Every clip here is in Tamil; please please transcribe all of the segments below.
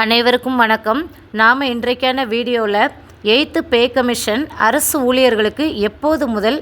அனைவருக்கும் வணக்கம். நாம் இன்றைக்கான வீடியோவில் எய்த்து பே கமிஷன் அரசு ஊழியர்களுக்கு எப்போது முதல்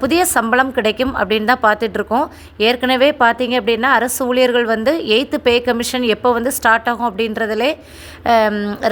புதிய சம்பளம் கிடைக்கும் அப்படின்னு தான் பார்த்துட்ருக்கோம். ஏற்கனவே பார்த்தீங்க அப்படின்னா அரசு ஊழியர்கள் வந்து எய்த்து பே கமிஷன் எப்போ வந்து ஸ்டார்ட் ஆகும் அப்படின்றதுலே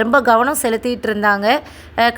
ரொம்ப கவனம் செலுத்திட்டு இருந்தாங்க.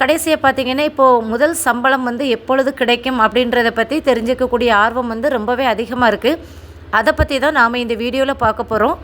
கடைசியாக பார்த்தீங்கன்னா இப்போது முதல் சம்பளம் வந்து எப்பொழுது கிடைக்கும் அப்படின்றத பற்றி தெரிஞ்சுக்கக்கூடிய ஆர்வம் வந்து ரொம்பவே அதிகமாக இருக்குது அதை பற்றி தான் நாம் இந்த வீடியோவில் பார்க்க போகிறோம்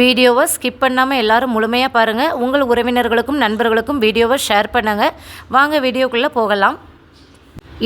வீடியோவை ஸ்கிப் பண்ணாமல் எல்லாரும் முழுமையாக பாருங்கள் உங்கள் உறவினர்களுக்கும் நண்பர்களுக்கும் வீடியோவை ஷேர் பண்ணுங்கள் வாங்க வீடியோக்குள்ளே போகலாம்.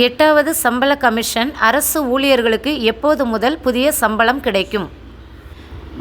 எட்டாவது சம்பள கமிஷன் அரசு ஊழியர்களுக்கு எப்போது முதல் புதிய சம்பளம் கிடைக்கும்?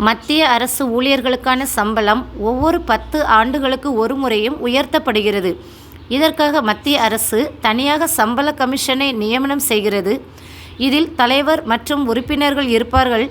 மத்திய அரசு ஊழியர்களுக்கான சம்பளம் ஒவ்வொரு பத்து ஆண்டுகளுக்கு ஒரு முறையும் உயர்த்தப்படுகிறது. இதற்காக மத்திய அரசு தனியாக சம்பள கமிஷனை நியமனம் செய்கிறது. இதில் தலைவர் மற்றும் உறுப்பினர்கள் இருப்பார்கள்.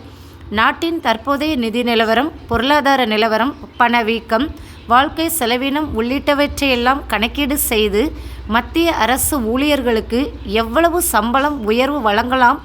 நாட்டின் தற்போதைய நிதி நிலவரம் பொருளாதார நிலவரம் பணவீக்கம் வாழ்க்கை செலவினம் உள்ளிட்டவற்றையெல்லாம் கணக்கீடு செய்து மத்திய அரசு ஊழியர்களுக்கு எவ்வளவு சம்பளம் உயர்வு வழங்கலாம்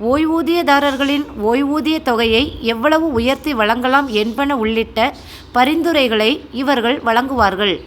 ஓய்வூதியதாரர்களின் ஓய்வூதிய தொகையை எவ்வளவு உயர்த்தி வழங்கலாம் என்பன உள்ளிட்ட பரிந்துரைகளை இவர்கள் வழங்குவார்கள்.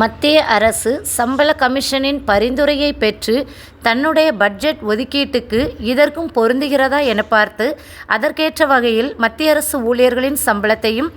மத்திய அரசு சம்பள கமிஷனின் பரிந்துரையை பெற்று தன்னுடைய பட்ஜெட் ஒதுக்கீட்டுக்கு இதற்கும் பொருந்துகிறதா என பார்த்து அதற்கேற்ற வகையில் மத்திய அரசு ஊழியர்களின் சம்பளத்தையும்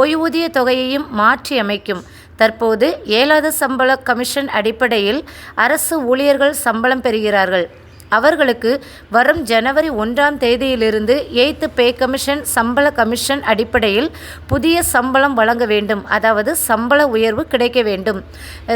ஓய்வூதிய தொகையையும் மாற்றி அமைக்கும் தற்போது ஏழாவது சம்பள கமிஷன் அடிப்படையில் அரசு ஊழியர்கள் சம்பளம் பெறுகிறார்கள். அவர்களுக்கு வரும் ஜனவரி ஒன்றாம் தேதியிலிருந்து எய்த்து பே கமிஷன் சம்பள கமிஷன் அடிப்படையில் புதிய சம்பளம் வழங்க வேண்டும். அதாவது சம்பள உயர்வு கிடைக்க வேண்டும்.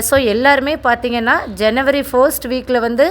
ஸோ எல்லாருமே பார்த்தீங்கன்னா ஜனவரி ஃபர்ஸ்ட் வீக்கில் வந்து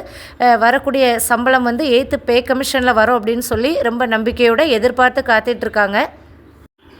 வரக்கூடிய சம்பளம் வந்து எய்த்து பே கமிஷனில் வரும் அப்படின்னு சொல்லி ரொம்ப நம்பிக்கையோடு எதிர்பார்த்து காத்துட்ருக்காங்க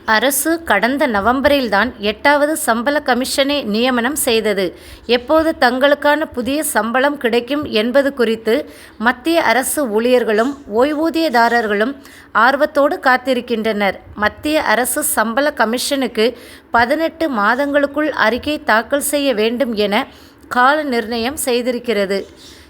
அரசு கடந்த நவம்பரில்தான் எட்டாவது சம்பள கமிஷனை நியமனம் செய்தது. எப்போது தங்களுக்கான புதிய சம்பளம் கிடைக்கும் என்பது குறித்து மத்திய அரசு ஊழியர்களும் ஓய்வூதியதாரர்களும் ஆர்வத்தோடு காத்திருக்கின்றனர். மத்திய அரசு சம்பள கமிஷனுக்கு பதினெட்டு மாதங்களுக்குள் அறிக்கை தாக்கல் செய்ய வேண்டும் என கால நிர்ணயம் செய்திருக்கிறது.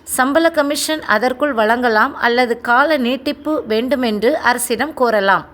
சம்பள கமிஷன் அதற்குள் வழங்கலாம் அல்லது கால நீட்டிப்பு வேண்டுமென்று அரசிடம் கோரலாம்.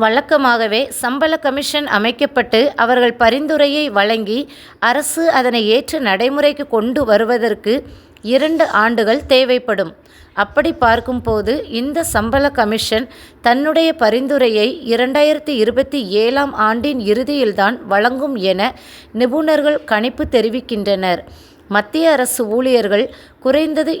வழக்கமாகவே சம்பள கமிஷன் அமைக்கப்பட்டு அவர்கள் பரிந்துரையை வழங்கி அரசு அதனை ஏற்று நடைமுறைக்கு கொண்டு வருவதற்கு இரண்டு ஆண்டுகள் தேவைப்படும். அப்படி பார்க்கும்போது இந்த சம்பள கமிஷன் தன்னுடைய பரிந்துரையை இரண்டாயிரத்தி இருபத்தி ஏழாம் ஆண்டின் இறுதியில்தான் வழங்கும் என நிபுணர்கள் கணிப்பு தெரிவிக்கின்றனர். மத்திய அரசு ஊழியர்கள் குறைந்தது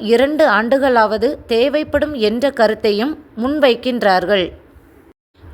இரண்டு ஆண்டுகளாவது தேவைப்படும் என்ற கருத்தையும் முன்வைக்கின்றார்கள்.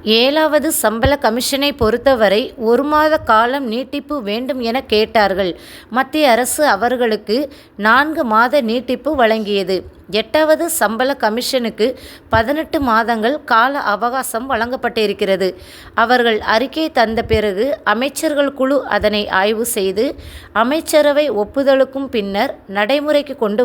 ஏழாவது சம்பள கமிஷனை பொறுத்தவரை ஒரு மாத காலம் நீட்டிப்பு வேண்டும் என கேட்டார்கள். மத்திய அரசு அவர்களுக்கு நான்கு மாத நீட்டிப்பு வழங்கியது. எட்டாவது சம்பள கமிஷனுக்கு பதினெட்டு மாதங்கள் கால அவகாசம் வழங்கப்பட்டிருக்கிறது. அவர்கள் அறிக்கை தந்த பிறகு அமைச்சர்கள் குழு அதனை ஆய்வு செய்து அமைச்சரவை ஒப்புதலுக்கும் பின்னர் நடைமுறைக்கு கொண்டு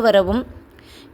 வரவும்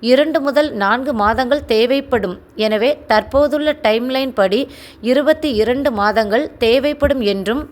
இரண்டு முதல் நான்கு மாதங்கள் தேவைப்படும். எனவே தற்போதுள்ள டைம்லைன் படி இருபத்தி இரண்டு மாதங்கள் தேவைப்படும் என்றும்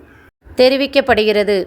தெரிவிக்கப்படுகிறது.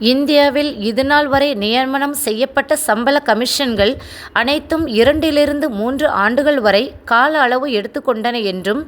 இந்தியாவில் இதுநாள் வரை நியமனம் செய்யப்பட்ட சம்பள கமிஷன்கள் அனைத்தும் இரண்டிலிருந்து மூன்று ஆண்டுகள் வரை கால அளவு எடுத்துக்கொண்டன என்றும்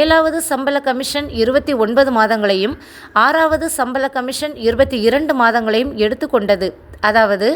ஏழாவது சம்பள கமிஷன் இருபத்தி ஒன்பது மாதங்களையும் ஆறாவது சம்பள கமிஷன் இருபத்தி இரண்டு மாதங்களையும் எடுத்துக்கொண்டது. அதாவது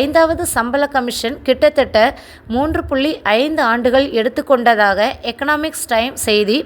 ஐந்தாவது சம்பள கமிஷன் கிட்டத்தட்ட மூன்று புள்ளி ஐந்து ஆண்டுகள் எடுத்துக்கொண்டதாக எக்கனாமிக்ஸ் டைம் செய்தி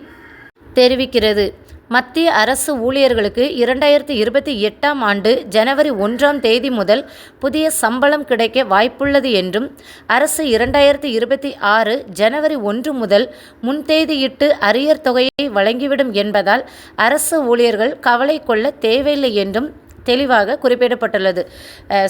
தெரிவிக்கிறது. மத்திய அரசு ஊழியர்களுக்கு இரண்டாயிரத்தி இருபத்தி எட்டாம் ஆண்டு ஜனவரி ஒன்றாம் தேதி முதல் புதிய சம்பளம் கிடைக்க வாய்ப்புள்ளது என்றும் அரசு இரண்டாயிரத்தி இருபத்தி ஆறு ஜனவரி ஒன்று முதல் முன்தேதியிட்டு அரியர் தொகையை வழங்கிவிடும் என்பதால் அரசு ஊழியர்கள் கவலை கொள்ள தேவையில்லை என்றும் தெளிவாக குறிப்பிடப்பட்டுள்ளது.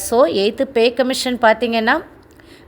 ஸோ எய்த்து பே கமிஷன் பார்த்திங்கன்னா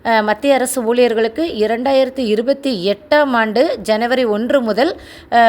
மத்திய அரசு ஊழியர்களுக்கு இரண்டாயிரத்தி இருபத்தி எட்டாம் ஆண்டு ஜனவரி ஒன்று முதல்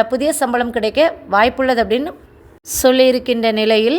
புதிய சம்பளம் கிடைக்க வாய்ப்புள்ளது அப்படின்னு சொல்லியிருக்கின்ற நிலையில்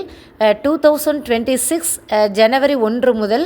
டூ தௌசண்ட் டுவெண்ட்டி சிக்ஸ் ஜனவரி ஒன்று முதல்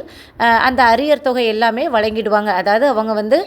அந்த அரியர் தொகை எல்லாமே வழங்கிடுவாங்க. அதாவது அவங்க வந்து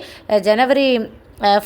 ஜனவரி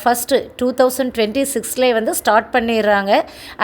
ஃபஸ்ட்டு டூ தௌசண்ட் டுவெண்ட்டி சிக்ஸ்லேயே வந்து ஸ்டார்ட் பண்ணிடுறாங்க.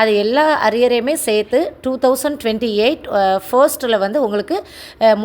அது எல்லா அரியரையுமே சேர்த்து டூ தௌசண்ட் டுவெண்ட்டி எயிட் ஃபர்ஸ்ட்டில் வந்து உங்களுக்கு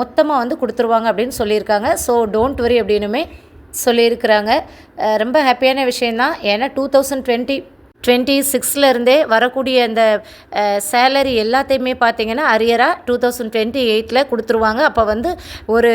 மொத்தமாக வந்து கொடுத்துருவாங்க அப்படின்னு சொல்லியிருக்காங்க. ஸோ டோன்ட் வரி அப்படின்னுமே சொல்லியிருக்கிறாங்க. ரொம்ப ஹாப்பியான விஷயந்தான் ஏன்னா டூ தௌசண்ட் டுவெண்ட்டி டுவெண்ட்டி சிக்ஸ்லேருந்தே வரக்கூடிய அந்த சேலரி எல்லாத்தையுமே பார்த்திங்கன்னா அரியராக டூ தௌசண்ட் டுவெண்ட்டி எயிட்டில் கொடுத்துருவாங்க. அப்போ வந்து ஒரு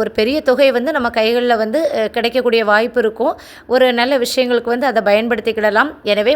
ஒரு பெரிய தொகை வந்து நம்ம கைகளில் வந்து கிடைக்கக்கூடிய வாய்ப்பு இருக்கும். ஒரு நல்ல விஷயங்களுக்கு வந்து அதை பயன்படுத்திக்கிடலாம். எனவே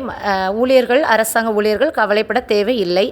ஊழியர்கள் அரசாங்க ஊழியர்கள் கவலைப்பட தேவையில்லை.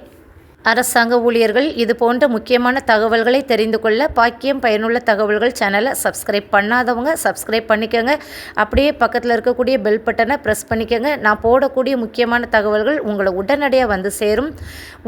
அரசாங்க ஊழியர்கள் இது போன்ற முக்கியமான தகவல்களை தெரிந்து கொள்ள பாக்கியம் பயனுள்ள தகவல்கள் சேனலை சப்ஸ்கிரைப் பண்ணாதவங்க சப்ஸ்கிரைப் பண்ணிக்கோங்க. அப்படியே பக்கத்தில் இருக்கக்கூடிய பெல் பட்டனை ப்ரெஸ் பண்ணிக்கோங்க. நான் போடக்கூடிய முக்கியமான தகவல்கள் உங்களை உடனடியாக வந்து சேரும்.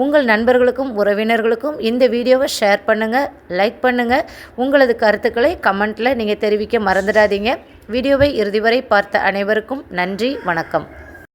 உங்கள் நண்பர்களுக்கும் உறவினர்களுக்கும் இந்த வீடியோவை ஷேர் பண்ணுங்கள் லைக் பண்ணுங்கள் உங்களது கருத்துக்களை கமெண்ட்டில் நீங்கள் தெரிவிக்க மறந்துடாதீங்க. வீடியோவை இறுதி வரை பார்த்த அனைவருக்கும் நன்றி வணக்கம்.